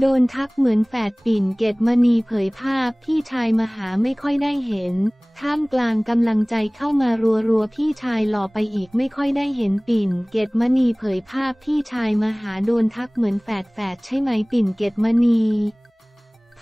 โดนทักเหมือนแฝดปิ่นเกตมณีเผยภาพพี่ชายมหาไม่ค่อยได้เห็น ท่ามกลางกำลังใจเข้ามารัวๆพี่ชายหล่อไปอีกไม่ค่อยได้เห็นปิ่นเกตมณีเผยภาพพี่ชายมหาโดนทักเหมือนแฝดแฝดใช่ไหมปิ่นเกตมณี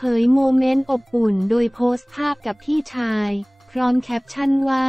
เผยโมเมนต์อบอุ่นโดยโพสต์ภาพกับพี่ชาย พร้อมแคปชั่นว่า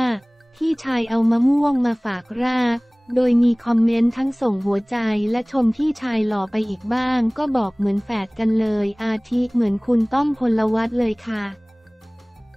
พี่ชายเอามะม่วงมาฝากราก โดยมีคอมเมนต์ทั้งส่งหัวใจและชมพี่ชายหล่อไปอีกบ้าง ก็บอกเหมือนแฝดกันเลย อาทิเหมือนคุณต้อมพลวัตเลยค่ะ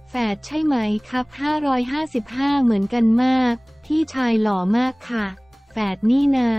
แฝดใช่ไหมครับ 555 เหมือนกันมาก พี่ชายหล่อมากค่ะ แฝดนี่นา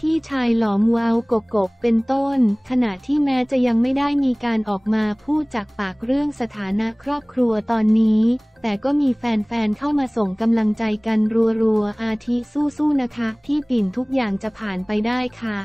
ที่ชายหลอมวาวกกกเป็นต้น ขณะที่แม้จะยังไม่ได้มีการออกมาพูดจากปากเรื่องสถานะครอบครัวตอนนี้ แต่ก็มีแฟนๆเข้ามาส่งกำลังใจกันรัวๆ อาทิสู้ๆนะคะ พี่ปิ่นทุกอย่างจะผ่านไปได้ค่ะ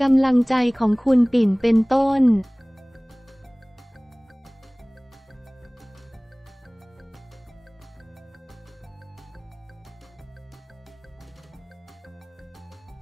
กำลังใจของคุณปิ่นเป็นต้น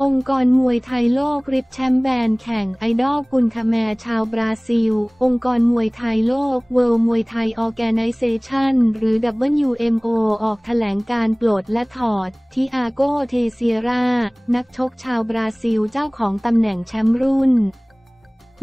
องค์กรมวยไทยโลกริบแชมป์แบนแข่งไอดอลกุนคาแมชาวบราซิล องค์กรมวยไทยโลก World มวยไทย Organization หรือ WMO ออกแถลงการณ์ปลดและถอด ทิอาโกเทเซียรา นักชกชาวบราซิลเจ้าของตำแหน่งแชมป์รุ่น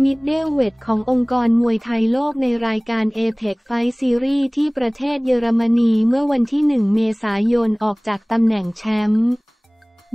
มิดเดิลเวทขององค์กรมวยไทยโลกในรายการ APEC Fight Series ที่ประเทศเยอรมนีเมื่อวันที่ 1 เมษายนออกจากตำแหน่งแชมป์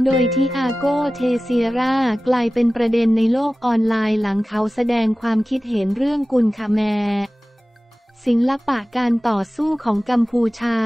โดยที่อาโกเทเซียรากลายเป็นประเด็นในโลกออนไลน์หลังเขาแสดงความคิดเห็นเรื่องกุนขแมร์ศิลปะการต่อสู้ของกัมพูชา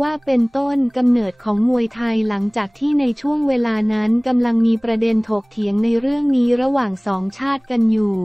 ว่าเป็นต้นกำเนิดของมวยไทยหลังจากที่ในช่วงเวลานั้นกำลังมีประเด็นถกเถียงในเรื่องนี้ระหว่างสองชาติกันอยู่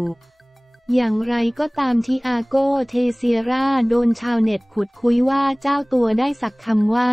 อย่างไรก็ตามที่อาโกเทเซียราโดนชาวเน็ตขุดคุยว่าเจ้าตัวได้สักคำว่า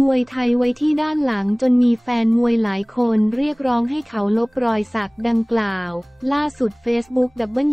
มวยไทยไว้ที่ด้านหลังจนมีแฟนมวยหลายคนเรียกร้องให้เขาลบรอยสักดังกล่าว ล่าสุด Facebook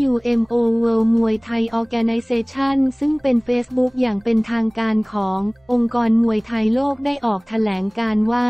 WMO World มวยไทย Organization ซึ่งเป็น Facebook อย่างเป็นทางการของ องค์กรมวยไทยโลกได้ออกแถลงการว่า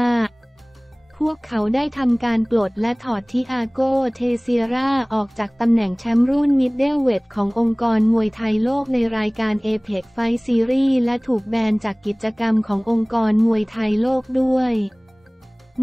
พวกเขาได้ทำการปลดและถอดทิอาโกเทเซียราออกจากตำแหน่งแชมป์รุ่นมิดเดิลเวทขององค์กรมวยไทยโลกในรายการ APEC Fight Series และถูกแบนจากกิจกรรมขององค์กรมวยไทยโลกด้วย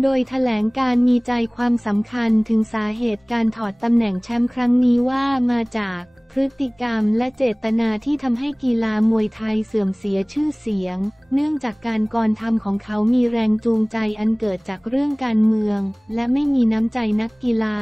โดยแถลงการมีใจความสำคัญถึงสาเหตุการถอดตำแหน่งแชมป์ครั้งนี้ว่ามาจาก พฤติกรรมและเจตนาที่ทำให้กีฬามวยไทยเสื่อมเสียชื่อเสียง เนื่องจากการกรทำของเขามีแรงจูงใจอันเกิดจากเรื่องการเมือง และไม่มีน้ำใจนักกีฬา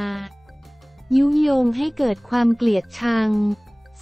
ยุยงให้เกิดความเกลียดชัง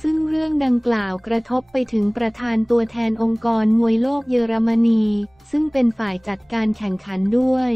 ซึ่งเรื่องดังกล่าวกระทบไปถึงประธานตัวแทนองค์กรมวยโลกเยอรมนี ซึ่งเป็นฝ่ายจัดการแข่งขันด้วย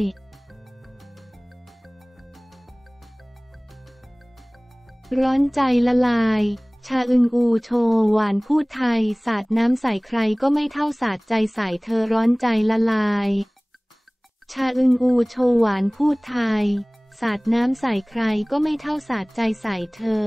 ร้อนใจละลาย ชาอึนอูโชว์หวานพูดไทย สาดน้ำใส่ใครก็ไม่เท่าสาดใจใส่เธอร้อนใจละลาย ชาอึนอูโชว์หวานพูดไทย สาดน้ำใส่ใครก็ไม่เท่าสาดใจใส่เธอ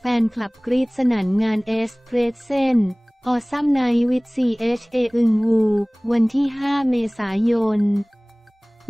แฟนคลับกรีดสนั่นงานเอสเพรสเซAwesome Night with CHA EUNWOO วันที่ 5 เมษายน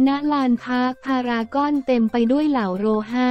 ณลานพักพารากอนเต็มไปด้วยเหล่าโรห้า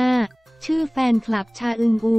ชื่อแฟนคลับชาอึนอู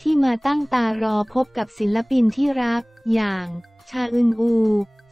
ที่มาตั้งตารอพบกับศิลปินที่รัก อย่าง ชาอึนอู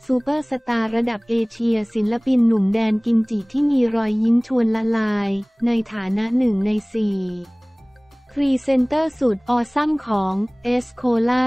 ซูเปอร์สตาร์ระดับเอเชียศิลปินหนุ่มแดนกิมจิที่มีรอยยิ้มชวนละลาย ในฐานะหนึ่งในสี่พรีเซนเตอร์สูตร awesome ของ est Cola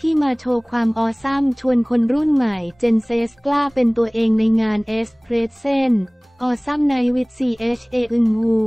ที่มาโชว์ความ awesome ชวนคนรุ่นใหม่ Gen Z กล้าเป็นตัวเองในงาน est Presents Awesome Night with CHA EUNWOO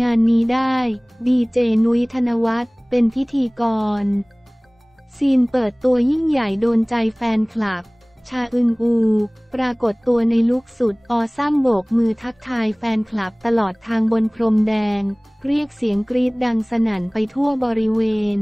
งานนี้ได้ ดีเจนุ้ยธนวัฒน์เป็นพิธีกร ซีนเปิดตัวยิ่งใหญ่โดนใจแฟนคลับ ชาอึนอู ปรากฏตัวในลุคสุด awesome โบกมือทักทายแฟนคลับตลอดทางบนพรมแดง เรียกเสียงกรีดดังสนั่นไปทั่วบริเวณ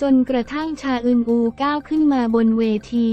จนกระทั่งชาอึนอูก้าวขึ้นมาบนเวที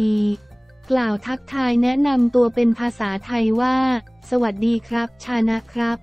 กล่าวทักทายแนะนำตัวเป็นภาษาไทยว่า สวัสดีครับ ชานะครับ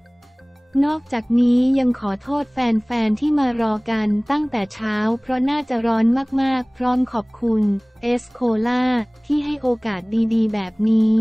นอกจากนี้ยังขอโทษแฟนๆ ที่มารอกันตั้งแต่เช้า เพราะน่าจะร้อนมากๆ พร้อมขอบคุณ เอสโคล่าที่ให้โอกาสดีๆ แบบนี้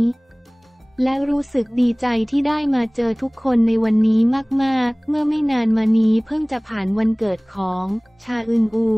และรู้สึกดีใจที่ได้มาเจอทุกคนในวันนี้มาก ๆ เมื่อไม่นานมานี้เพิ่งจะผ่านวันเกิดของ ชาอึนอู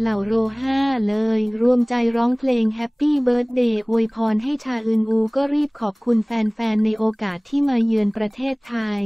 เหล่าโรห้าเลย รวมใจร้องเพลง Happy Birthday อวยพรให้ชาอึนอูก็รีบขอบคุณแฟน ๆ ในโอกาสที่มาเยือนประเทศไทย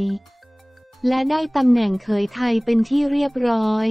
และได้ตำแหน่งเขยไทยเป็นที่เรียบร้อย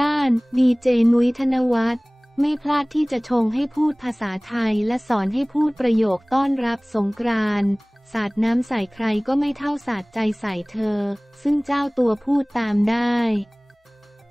ด้านดีเจนุ้ยธนวัฒน์ ไม่พลาดที่จะชงให้พูดภาษาไทยและสอนให้พูดประโยคต้อนรับสงกรานต์สาดน้ำใส่ใครก็ไม่เท่าสาดใจใส่เธอ ซึ่งเจ้าตัวพูดตามได้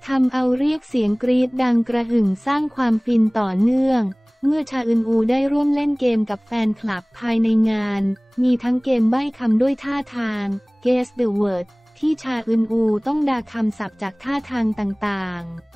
ทำเอาเรียกเสียงกรีดดังกระหึ่มสร้างความฟินต่อเนื่อง เมื่อชาอึนอูได้ร่วมเล่นเกมกับแฟนคลับภายในงาน มีทั้งเกมใบ้คำด้วยท่าทาง Guess the word ที่ชาอึนอูต้องดาคำศัพท์จากท่าทางต่างๆ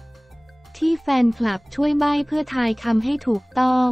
ที่แฟนคลับช่วยใบ้เพื่อทายคำให้ถูกต้อง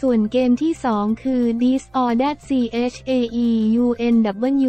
ส่วนเกมที่ 2 คือ This or That C H A E U N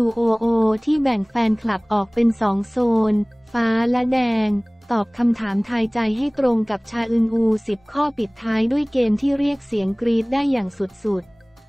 W O O ที่แบ่งแฟนคลับออกเป็นสองโซน ฟ้าและแดง ตอบคำถามทายใจให้ตรงกับชาอึนอู10 ข้อปิดท้ายด้วยเกมที่เรียกเสียงกรีดได้อย่างสุด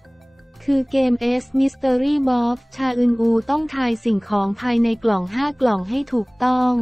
ๆคือเกม S Mystery Box ชาอึนอูต้องทายสิ่งของภายในกล่อง 5 กล่องให้ถูกต้อง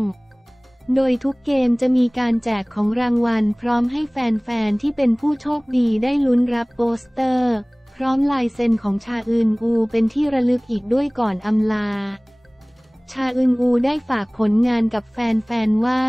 โดยทุกเกมจะมีการแจกของรางวัล พร้อมให้แฟนๆ ที่เป็นผู้โชคดีได้ลุ้นรับโปสเตอร์ พร้อมลายเซ็นของชาอึนอูเป็นที่ระลึกอีกด้วยก่อนอำลา ชาอึนอูได้ฝากผลงานกับแฟนๆ ว่า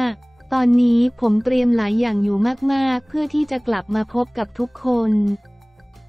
ตอนนี้ผมเตรียมหลายอย่างอยู่มากๆ เพื่อที่จะกลับมาพบกับทุกคน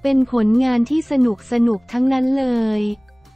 เป็นผลงานที่สนุกสนุกทั้งนั้นเลย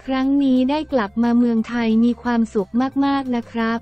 ครั้งนี้ได้กลับมาเมืองไทยมีความสุขมากๆนะครับ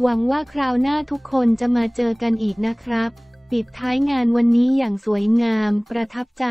หวังว่าคราวหน้าทุกคนจะมาเจอกันอีกนะครับ ปิดท้ายงานวันนี้อย่างสวยงาม ประทับใจ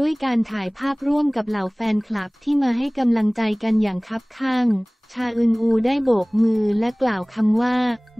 ด้วยการถ่ายภาพร่วมกับเหล่าแฟนคลับที่มาให้กำลังใจกันอย่างคับคั่ง ชาอึนอูได้โบกมือและกล่าวคำว่า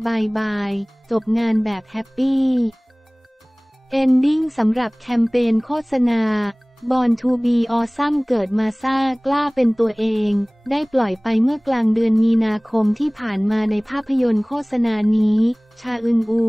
bye bye จบงานแบบ happy ending สำหรับแคมเปญโฆษณา Born to be Awesome เกิดมาซ่ากล้าเป็นตัวเอง ได้ปล่อยไปเมื่อกลางเดือนมีนาคมที่ผ่านมาในภาพยนตร์โฆษณานี้ ชาอึนอู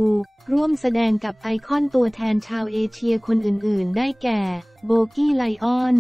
ร่วมแสดงกับไอคอนตัวแทนชาวเอเชียคนอื่นๆ ได้แก่ BOWKYLION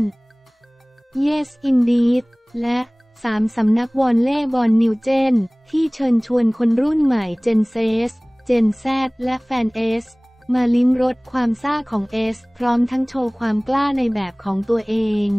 Yes Indeed และ 3 สาวนักวอลเลย์บอล new gen ที่เชิญชวนคนรุ่นใหม่ Gen Z Gen Z และแฟน est มาลิ้มรสความซ่าของ est พร้อมทั้งโชว์ความกล้าในแบบของตัวเอง